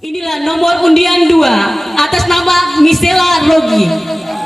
Inilah nomor undian 2 atas nama Misela Rogi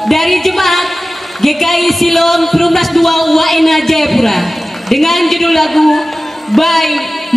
dari jemaat GKI Silom Perumnas 2 Waena Jayapura dengan judul lagu By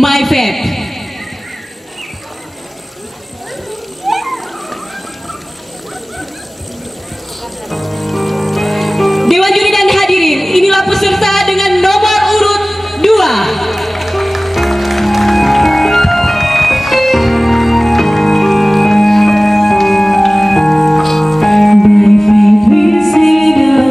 My Faith. Dewan juri dan hadirin, inilah peserta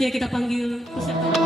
Selanjutnya kita panggil peserta.